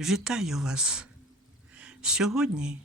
Вітаю вас! Сьогодні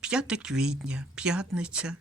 5 квітня, п'ятниця,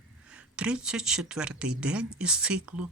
34-й день із циклу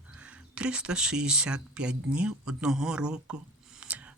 365 днів одного року.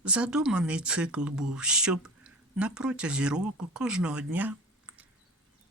Задуманий цикл був, щоб на протязі року кожного дня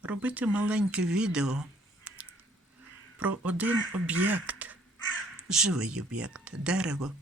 робити маленьке відео про один об'єкт, живий об'єкт, дерево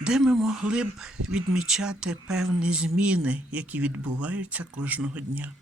де ми могли б відмічати певні зміни, які відбуваються кожного дня.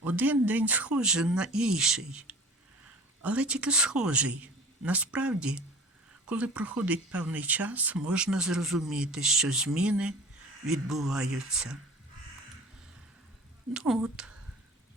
Один день схожий на інший, але тільки схожий. Насправді, коли проходить певний час, можна зрозуміти, що зміни відбуваються. Ну от,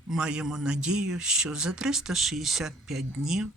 маємо надію, що за 365 днів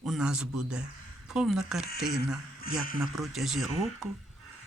у нас буде повна картина, як на протязі року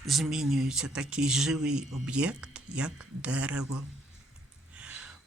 змінюється такий живий об'єкт, як дерево.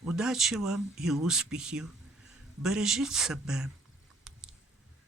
Удачі вам і успіхів! Бережіть себе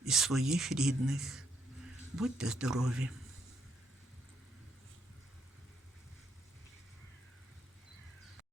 і своїх рідних. Будьте здорові!